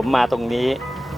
ผมมาตรงนี้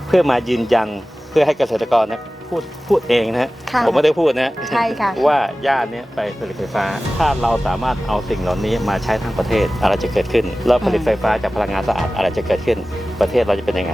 เพื่อมายืนยันเพื่อให้เกษตรกรนะพูดพูดเองนะฮะค่ะผมไม่ได้พูดนะใช่ค่ะ ว่าย่าเนี้ยไปผลิตไฟฟ้า ถ้าเราสามารถเอาสิ่งเหล่านี้มาใช้ทั้งประเทศอะไรจะเกิดขึ้นเราผลิตไฟฟ้าจากพลังงานสะอาดอะไรจะเกิดขึ้น ประเทศเราจะเป็นยังไง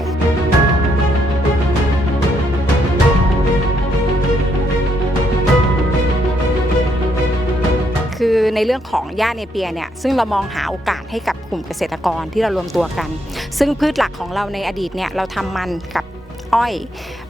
คือในเรื่องของหญ้าเนเปียเนี่ยซึ่งเรามองหาโอกาสให้กับกลุ่มเกษตรกรที่เรารวมตัวกัน ซึ่งพืชหลักของเราในอดีตเนี่ยเราทำมันกับ อ้อย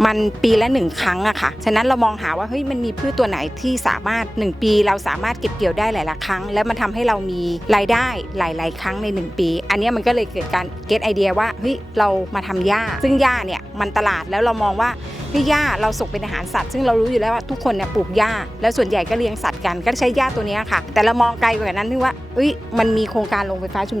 มันปีละหนึ่งครั้งอะค่ะ ฉะนั้นเรามองหาว่าเฮ้ยมันมีพืชตัวไหนที่สามารถ 1 ปีเราสามารถเก็บเกี่ยวได้หลายๆครั้ง แล้วมันทำให้เรามีรายได้หลาย ๆ ครั้งใน 1 ปี อันเนี้ยมันก็เลยเกิดการเก็ตไอเดียว่าเฮ้ยเรามาทำหญ้า ซึ่งหญ้าเนี่ยมันตลาดแล้วเรามองว่านี่หญ้าเราส่งเป็นอาหารสัตว์ ซึ่งเรารู้อยู่แล้วว่าทุกคนเนี่ยปลูกหญ้า แล้วส่วนใหญ่ก็เลี้ยงสัตว์กันก็ใช้หญ้าตัวเนี้ยค่ะ แต่เรามองไกลกว่านั้นที่ว่าเอ้ยมันมีโครงการโรงไฟฟ้าชุม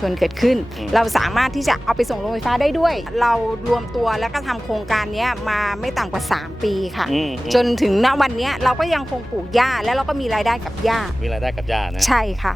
ชนเกิดขึ้นอืมเราสามารถที่จะเอาไปส่งโรงไฟฟ้าได้ด้วย เรารวมตัวแล้วก็ทำโครงการเนี้ยมาไม่ต่ำกว่า 3 ปีค่ะ อืมจนถึงณวันเนี้ยเราก็ยังคงปลูกหญ้าแล้วเราก็มีรายได้กับหญ้า มีรายได้กับย่านะ ใช่ค่ะ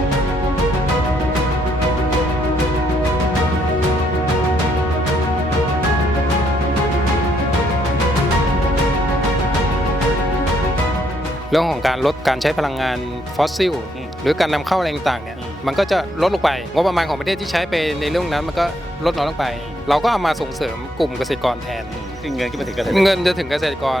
เรื่องของการลดการใช้พลังงานฟอสซิล อืมหรือการนำเข้าอะไรต่างๆเนี่ยอืมมันก็จะลดลงไปงบประมาณของประเทศที่ใช้ไปในเรื่องนั้นมันก็ลดน้อยลงไปเราก็เอามาส่งเสริมกลุ่มเกษตรกรแทนอืมซึ่งเงินก็มาถึงเกษตรกร เงินจะถึงเกษตรกร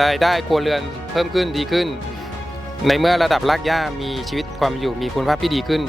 รายได้ครัวเรือนเพิ่มขึ้นดีขึ้น ในเมื่อระดับรากหญ้ามีชีวิตความอยู่มีคุณภาพที่ดีขึ้น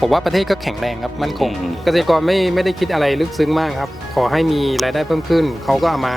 ผมว่าประเทศก็แข็งแรงครับมั่นคง อืม เกษตรกรไม่ไม่ได้คิดอะไรลึกซึ้งมากครับ ขอให้มีรายได้เพิ่มขึ้น เขาก็เอามา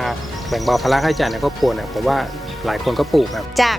แบ่งเบาภาระค่าใช้จ่ายในครอบครัวเนี่ยผมว่าหลายคนก็ปลูกครับ จาก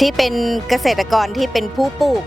ที่เป็นเกษตรกรที่เป็นผู้ปลูก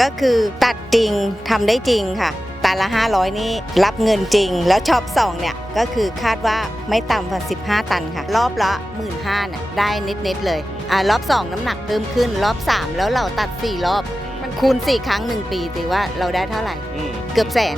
ก็คือตัดจริงทำได้จริงค่ะตันละ 500 นี่รับเงินจริง แล้วชอบสองเนี่ยก็คือคาดว่าไม่ต่ำกว่า15 ตันค่ะ รอบละ 1 5ื่นเนี่ยได้นิดๆเลยอ่ารอบ2น้ำหนักเพิ่มขึ้น รอบ 3 แล้วเราตัด 4 รอบ มันคูณ 4 ครั้ง 1 ปีถือว่าเราได้เท่าไหร่อืมเกือบแสน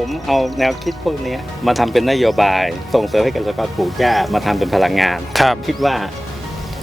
ผมเอาแนวคิดพวกเนี้ยมาทำเป็นนโยบาย ส่งเสริมให้เกษตรกรปลูกหญ้ามาทำเป็นพลังงานครับคิดว่า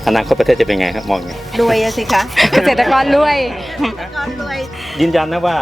อนาคตประเทศจะเป็นไงครับมองไงรวยอะสิคะเกษตรกรรวยเกษตรกรรวยยืนยันนะว่า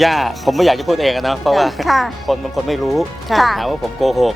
หญ้าผมไม่อยากจะพูดเองอะนะเพราะว่าค่ะคนบางคนไม่รู้ค่ะหาว่าผมโกหก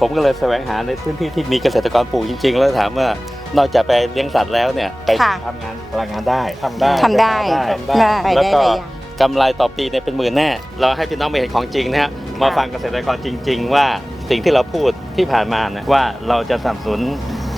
ผมก็เลยแสวงหาในพื้นที่ที่มีเกษตรกรปลูกจริง ๆ แล้วถามว่านอกจากไปเลี้ยงสัตว์แล้วเนี่ยไปค่ะทำงานพลังงานได้ทำได้ทำได้ทำได้ได้ไปแล้วได้ก็หลายอย่าง กำไรต่อปีเนี่ยเป็นหมื่นแน่ เราให้พี่น้องมาเห็นของจริงนะฮะมาฟังเกษตรกรจริง ๆ ว่าสิ่งที่เราพูดที่ผ่านมานะว่าเราจะสนับสนุน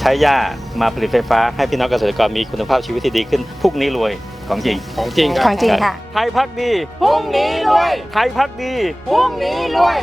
ใช้หญ้ามาผลิตไฟฟ้า ให้พี่น้องเกษตรกรมีคุณภาพชีวิตที่ดีขึ้นพรุ่งนี้รวยของจริง ของจริงครัขบองจริงค่ะ ไทยพักดีพรุ่งนี้รวยไทยพักดี พรุ่งนี้รวย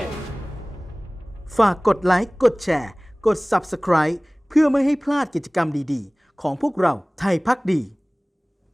ฝากกดไลค์ กดแชร์ กด Subscribe เพื่อไม่ให้พลาดกิจกรรมดีๆ ของพวกเราไทยพักดี